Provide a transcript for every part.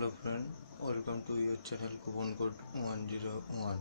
Hello friend welcome to your channel coupon code one zero one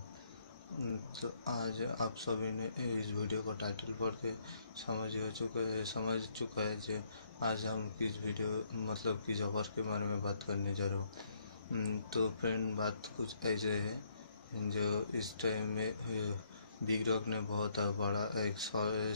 तो आज आप सभी ने इस वीडियो का टाइटल पढ़ के समझ हो चुका है, समझ चुका है जो आज हम किस वीडियो मतलब किस ऑफ़र के बारे में बात करने जा रहे हो। तो फ्रेंड बात कुछ ऐसे है, जो इस टाइम में बिग रॉक ने बहुत बड़ा एक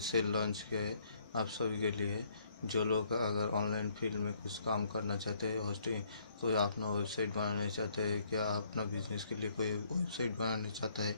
सेल लॉन्च किया है आप सभी के लिए। जो लोग अगर ऑनलाइन फ़ील्ड में कुछ काम करना चाहते हैं होस्टिंग कोई अपना वेबसाइट बनाना चाहते हैं, क्या अपना बिज़नेस के लिए कोई वेबसाइट बनाना चाहता है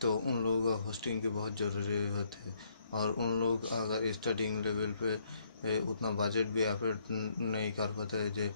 तो उन लोगों का होस्टिंग की बहुत ज़रूरी होती है। और उन लोग अगर स्टार्टिंग लेवल पे उतना बजट भी अफोर्ड नहीं कर पाते है, जो,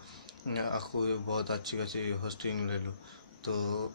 आपको बहुत अच्छी अच्छी होस्टिंग ले लो। तो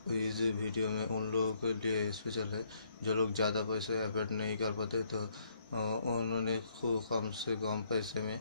इस वीडियो में उन लोगों के लिए स्पेशल है। जो लोग ज़्यादा पैसे अफोर्ड नहीं कर पाते तो उन्होंने खूब कम से कम पैसे में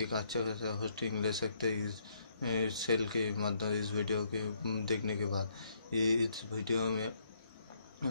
एक अच्छा खासा होस्टिंग ले सकते हैं इस सेल के मतलब इस वीडियो के देखने के बाद। ये इस वीडियो में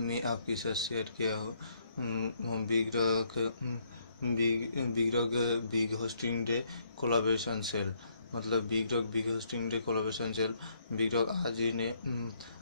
मैं आपके साथ शेयर किया हूँ big rock big big rock big hosting day collaboration sale मतलब big rock big hosting day collaboration sale big rock आज ही ने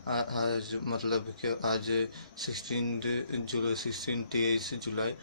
आज मतलब कि आज सिक्सटीन जुलाई सिक्सटीन तेईस जुलाई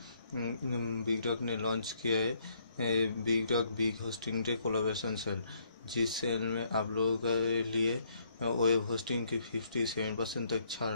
बिग रॉक ने लॉन्च किया है big rock big hosting day collaboration sale जिस सेल में आप लोगों के लिए वेब होस्टिंग की फिफ्टी सेवन परसेंट तक छाड़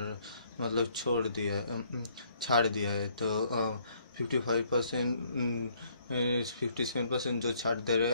मतलब छोड़ दिया है छाड़ दिया है तो fifty five percent fifty seven percent जो छाट दे रहे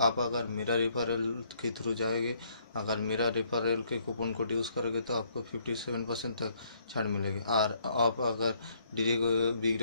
आप अगर मेरा रेफरल के थ्रू जाएँगे अगर मेरा रेफरल के कूपन कोड यूज़ करोगे तो आपको फिफ्टी सेवन परसेंट तक छाट मिलेगी। और आप अगर डायरेक्ट बिग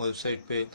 वेबसाइट पे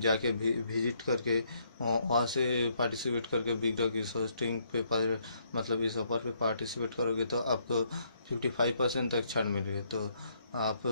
जाके विज़िट करके वहाँ से पार्टिसिपेट करके बिग रॉक इस होस्टिंग पे पर, मतलब इस ऑफ़र पे पार्टिसिपेट करोगे तो आपको फिफ्टी फाइव परसेंट तक छाट मिलेगी। तो आप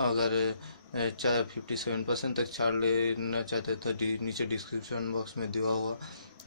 अगर चाहे फिफ्टी सेवन परसेंट तक छाड़ लेना चाहते तो नीचे डिस्क्रिप्शन बॉक्स में दिया हुआ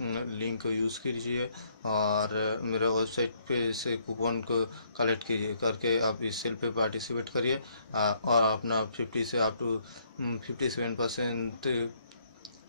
लिंक को यूज़ कीजिए और मेरा वेबसाइट पे से कूपन को कलेक्ट कीजिए, करके आप इस सेल पे पार्टिसिपेट करिए और अपना फिफ्टी से up to fifty seven percent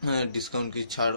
discount की छाड़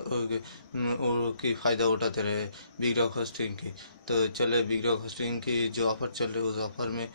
की फ़ायदा उठाते रहे बिग रॉक होस्टिंग की तो चले बिग रॉक होस्टिंग की जो ऑफ़र चल रही उस ऑफ़र में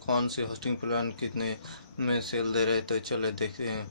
कौन से होस्टिंग प्लान कितने में सेल दे रहे तो चले देखते हैं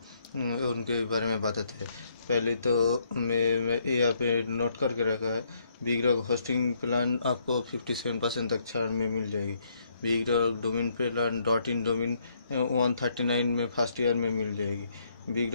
उनके बारे में बताते हैं पहले तो मैं, मैं यहाँ पे नोट करके रखा है बिग रॉक होस्टिंग प्लान आपको 57 परसेंट तक छाड़ में मिल जाएगी big rock domain plan dot in domain one thirty nine में फ़र्स्ट ईयर में मिल जाएगी बिग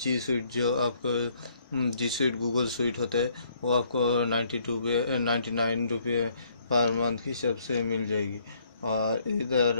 जी स्वीट जो आपको जी स्वीट गूगल स्वीट होता है, वो आपको नाइन्टी टू पे नाइन्टी नाइन रुपये पर मंथ के हिसाब से मिल जाएगी। और इधर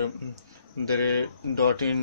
dot in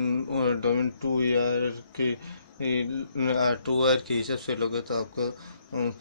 domain two year की टू ईयर के हिसाब से लोगे तो आपको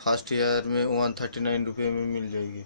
फ़र्स्ट ईयर में वन थर्टी नाइन रुपये में मिल जाएगी।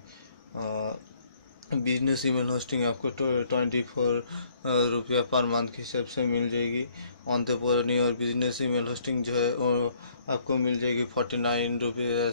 बिज़नेस ईमेल होस्टिंग आपको ट्वेंटी फोर रुपया पर मंथ के हिसाब से मिल जाएगी। ऑनतेपोरनी और बिज़नेस ईमेल होस्टिंग जो है, वो आपको मिल जाएगी फोर्टी नाइन रुपये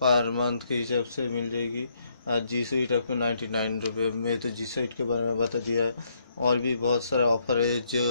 पर मंथ के हिसाब से मिल जाएगी। और जी स्वीट आपको नाइन्टी नाइन रुपये, में तो जी स्वीट के बारे में बता दिया। है और भी बहुत सारे ऑफ़र है जो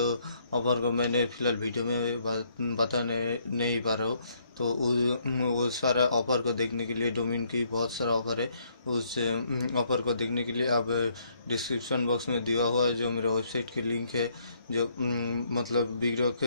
ऑफ़र को मैंने फ़िलहाल वीडियो में बताने नहीं पा रहा हूँ। तो वो सारा ऑफ़र को देखने के लिए डोमिन की बहुत सारा ऑफ़र है। उस ऑफ़र को देखने के लिए आप डिस्क्रिप्शन बॉक्स में दिया हुआ है, जो मेरे वेबसाइट की लिंक है। जो मतलब बिग रॉक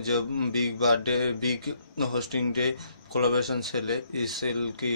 जो big birthday big hosting day collaboration sale है। इस सेल की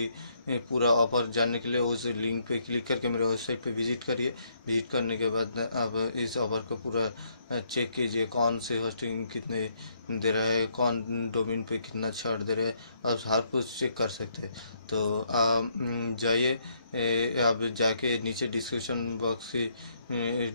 पूरा ऑफ़र जानने के लिए उस लिंक पे क्लिक करके मेरे वेबसाइट पे विज़िट करिए। विज़िट करने के बाद आप इस ऑफ़र को पूरा चेक कीजिए कौन से होस्टिंग कितने दे रहा है, कौन डोमेन पे कितना छाड़ दे रहा है, आप हर कुछ चेक कर सकते हैं। तो जाइए आप जाके नीचे डिस्क्रिप्शन बॉक्स की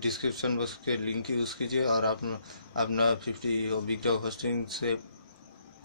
डिस्क्रिप्शन बॉक्स के लिंक यूज़ कीजिए और आप, अपना फिफ्टी बिग होस्टिंग से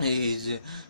is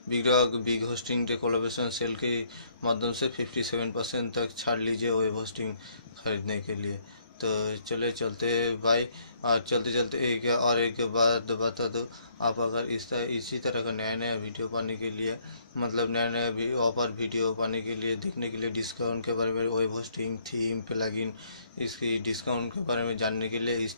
big big hosting day sale के माध्यम से 57 परसेंट तक छाड़ लीजिए वेब होस्टिंग खरीदने के लिए। तो चले चलते भाई, और चलते चलते एक और एक बात बता दो। आप अगर इस तरह, इसी तरह का नया नया वीडियो पाने के लिए मतलब नया नया ऑफ़र वीडियो पाने के लिए, देखने के लिए डिस्काउंट के बारे में वेब होस्टिंग थीम प्लगइन इसकी डिस्काउंट के बारे में जानने के लिए, इस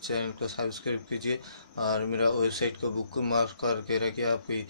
चैनल को सब्सक्राइब कीजिए, और मेरा वेबसाइट को बुक मार्क करके रखिए आपकी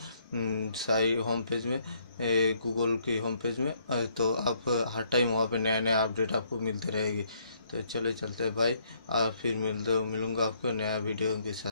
साइट होम पेज में। गूगल के होम पेज में। तो आप, हर टाइम वहाँ पे नया नया अपडेट आपको मिलते रहेगी। तो चले चलते हैं भाई। और फिर मिलते, मिलूँगा आपको नया वीडियो के साथ।